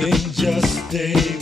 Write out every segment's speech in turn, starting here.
Been just a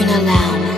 une alarme